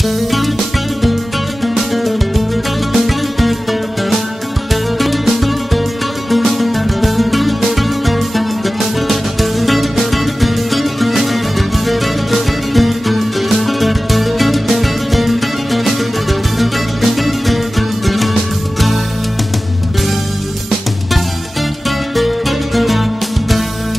Thank.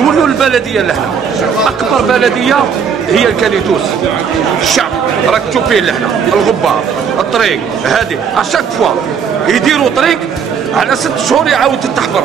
نولوا البلدية لهنا. أكبر بلدية هي الكاليتوس. الشعب راك فيه لهنا. الغبار الطريق هذه. اشاك فوا يديروا طريق على ست شهور يعاود تتحفر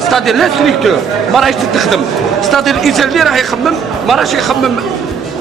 ستادير لا ستريكتور ما راهيش تتخدم ستادير الانسان اللي راه يخمم ما راهش يخمم.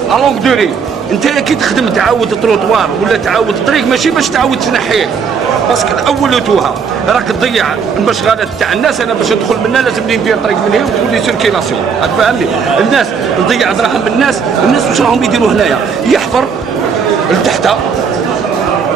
الونغ دوري انت كي تخدم تعاود تروطوار ولا تعاود طريق ماشي باش تعاود تنحيه. باسكو اولتوها راك تضيع. المشغلات تاع الناس أنا باش ندخل منها لازمني ندير طريق من هنا وتقول لي circulation تفهمني الناس نضيع دراهم الناس الناس واش راهم يديروا هنايا؟ يحفر لتحت.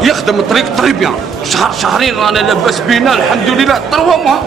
يخدم الطريق très bien شهر شهرين رانا لاباس بينا الحمد لله. trois mois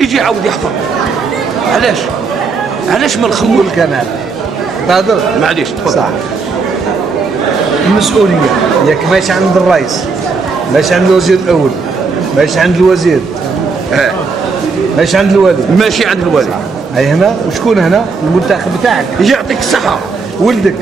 يجي يعاود يحفر. علاش؟ علاش ما نخموش ال canal تهضر معليش تفضل. المسؤولية. ياك ماشي عند الرئيس ماشي عند الوزير الأول ماشي عند الوزير. آه. ماشي عند الوالي ماشي عند الوالد. هاي هنا؟ وشكون هنا؟ المنتخب بتاعك. يعطيك الصحة. ولدك.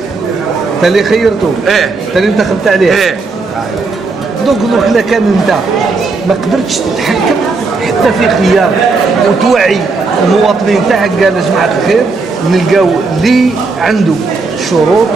انت اللي خيرته. إيه انت اللي انتخبت عليه إيه donc donc الا كان انت ما قدرتش تتحكم حتى في خيار وتوعي المواطنين تاعك قال يا جماعة الخير نلقاو اللي عنده. شروط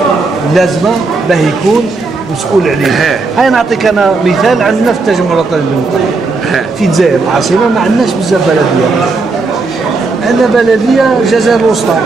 لازمة باه يكون مسؤول عليه ها. هاي نعطيك أنا مثال عندنا في التجمع الوطني الديمقراطي في الجزائر العاصمه ما عندناش بزاف بلديات عندنا بلدية الجزائر الوسطى.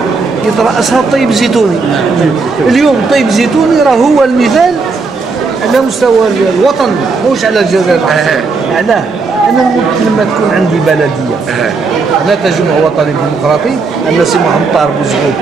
يترأسها الطيب الزيتوني اليوم الطيب الزيتوني راه هو المثال على مستوى الوطن مش على الجزائر. علاه. أنا لما تكون عندي بلدية. أنا تجمع وطني ديمقراطي أنا سي محمد طاهر بوزغوب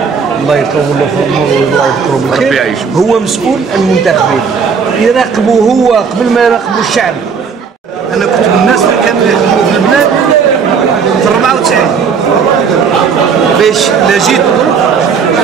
الله يطول له في عمره والله يذكره ربي بالخير يعيشه. هو مسؤول المنتخبين. يراقبوا هو قبل ما يراقبوا الشعب. أنا كنت من الناس اللي كانوا يخدموا في البلاد في 94 باش لا جيت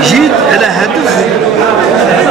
جيت على هدف.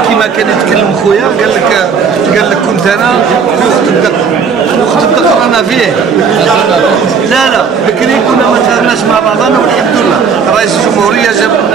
كما كان يتكلم خويا قال لك قال لك كنت أنا في وقت الدق وقت الدق رانا فيه.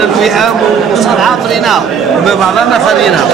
الجمهوريه جاب لنا الوئام وصنعاء فريناها مع بعضنا فريناها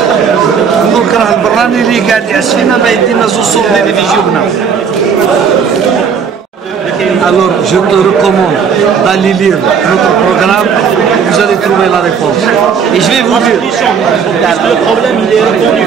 دوك راه البراني اللي قاعد يعس فينا ما يدينا زوج صور اللي في جيوبنا Alors, je te recommande d'aller lire notre programme. Vous allez trouver la réponse. Et je vais vous dire, Est-ce que le problème il est répondu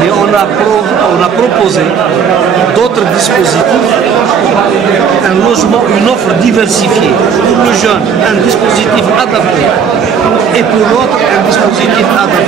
mais on a, pro- on a proposé d'autres dispositifs, un logement, une offre diversifiée. Pour le jeune, un dispositif adapté. Et pour l'autre, un dispositif adapté.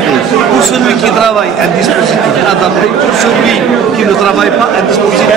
Pour celui qui travaille, un dispositif adapté. Pour celui qui ne travaille pas, un dispositif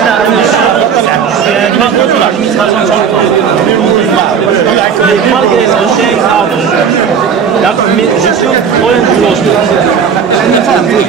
فهمت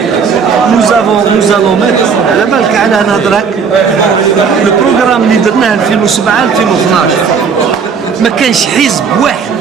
nous avons nous allons mettre على بالك على نظرك ال programme اللي درناه 2007 2012 ما كانش حزب واحد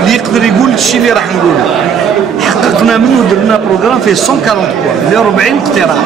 اللي يقدر يقول الشيء اللي راح نقوله. حققنا منه درنا programme فيه 140 140 اقتراح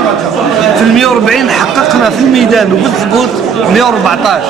في ال 140 حققنا في الميدان وبالثبوت 114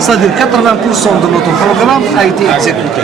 صدر 80% de notre programme a été exécuté.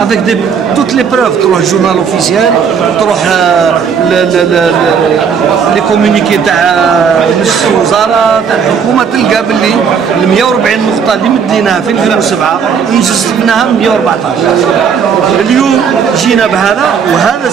Avec des, toutes les preuves تروح ال journal officiel تروح les communiqués تاع مجلس الوزراء تاع الحكومة تلقى باللي ال 140 نقطه اللي مديناها في 2007 نجزمناها 114 اليوم جينا بهذا وهذا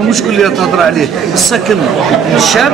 المشكل اللي تهضر عليه؟ السكن الشاب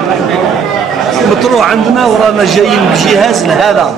مطروح عندنا ورانا جايين بجهاز لهذا.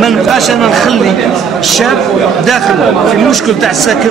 ما نبقاش أنا نخلي الشاب داخل في المشكل تاع السكن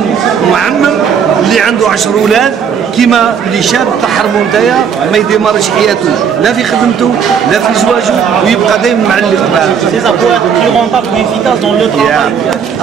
معمم اللي عنده عشر أولاد كيما اللي شاب تحرموا نتايا ما يدمرش حياته. لا في خدمته لا في زواجه ويبقى دائما مع اللي قبال C'est ça pour être plus rentable, plus efficace dans le travail.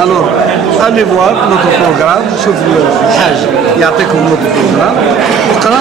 Alors, allez voir notre programme, شوف الحاج يعطيكم notre programme. اقرا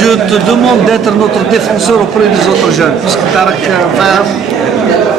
je te demande d'être notre défenseur auprès des autres jeunes باسكو انت راك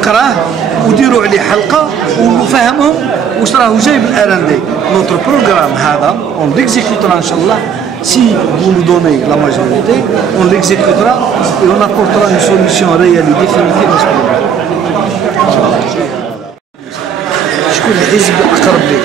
قراه وديروا عليه حلقة وفهمهم واش راهو جاي par l'art de notre programme هذا on l'exécutera ان شاء الله si vous nous donnez la majorité, on l'exécutera et on apportera une solution réelle. شكون الحزب الاقرب لك؟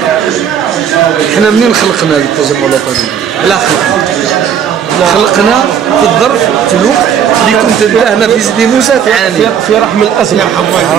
إحنا منين خلقنا التجمع الوطني؟ لا خلقنا خلقنا في الظرف في الوقت اللي كنت هنا في سيدي موسى تعاني في, رحم الأزمة.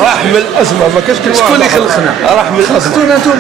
رحم الأزمة. ما كاش شكون اللي خلقنا؟ رحم الأزمة. خلقتونا أنتم